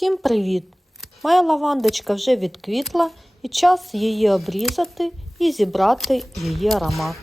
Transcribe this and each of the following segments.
Всім привіт! Моя лавандочка вже відквітла і час її обрізати і зібрати її аромат.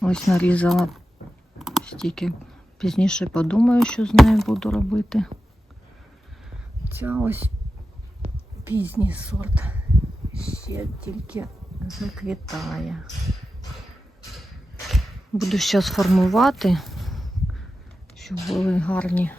Ось нарізала стільки. Пізніше подумаю, що з нею буду робити. Ця ось пізній сорт. Ще тільки заквітає. Буду зараз формувати, щоб були гарні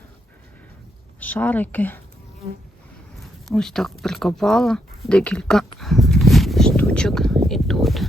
шарики. Ось так прикопала декілька штучок і тут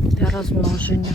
для розмноження.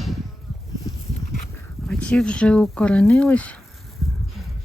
А ці вже укоренились,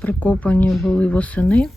прикопані були восени.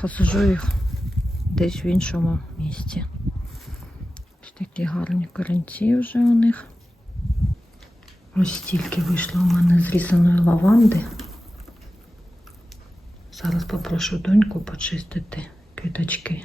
Посажу їх десь в іншому місці. Такі гарні корінці вже у них. Ось стільки вийшло у мене зрізаної лаванди. Зараз попрошу доньку почистити квіточки.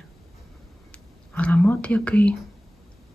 Аромат який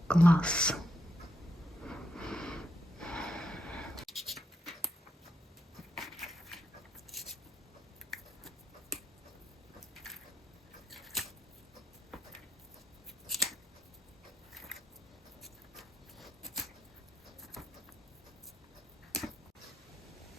клас.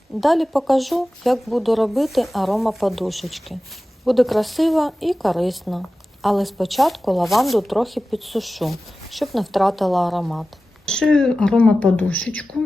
Далі покажу, як буду робити аромаподушечки. Буде красиво і корисно. Але спочатку лаванду трохи підсушу, щоб не втратила аромат. Шию аромаподушечку,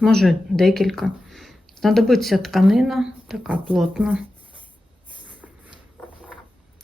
може декілька. Знадобиться тканина, така плотна.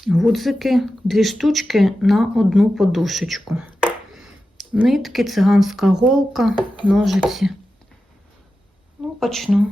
Гудзики, дві штучки на одну подушечку. Нитки, циганська голка, ножиці. Ну, почну.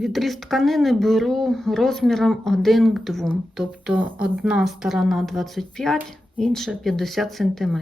Відріз тканини беру розміром 1 к 2, тобто одна сторона 25, інша 50 см.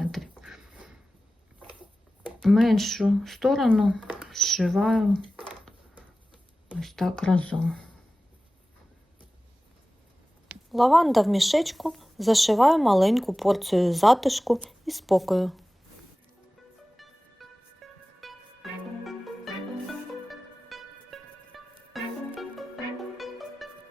Меншу сторону зшиваю ось так разом. Лаванда в мішечку зашиваю маленьку порцію затишку і спокою.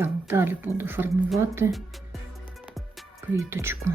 Так, далі буду формувати квіточку.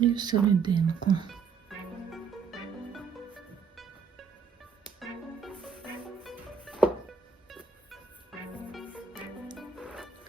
І в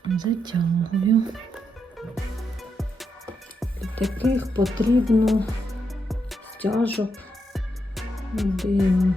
Затягую. І таких потрібно стяжок. Один,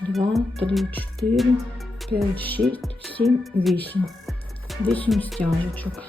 два, три, чотири, п'ять, шість, сім, вісім. Вісім стяжечок.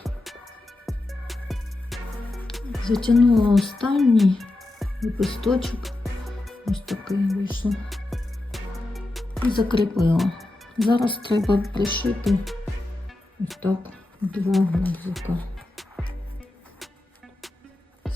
Затягнула останній лепесточок. Ось такий вийшов. І закріпила. Зараз треба пришити ось так два гнозика.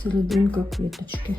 Серединка квіточки.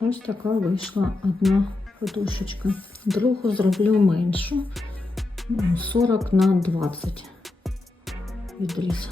Ось така вийшла одна подушечка. Другу зроблю меншу. ну, 40 на 20 відріз.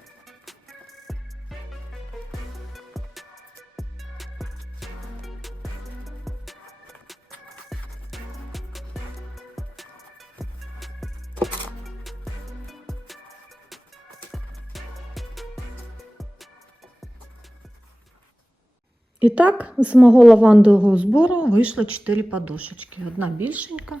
І так, з мого лавандового збору вийшло 4 подушечки. Одна більшенька,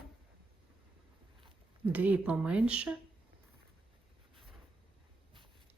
дві поменше.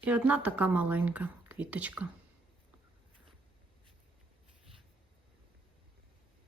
І одна така маленька квіточка.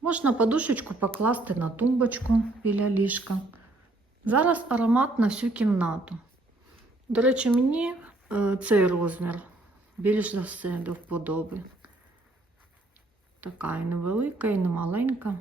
Можна подушечку покласти на тумбочку біля ліжка. Зараз аромат на всю кімнату. До речі, мені е, цей розмір більш за все до вподоби. Така і невелика, і не маленька.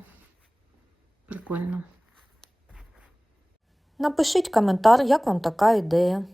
Прикольно. Напишіть коментар, як вам така ідея.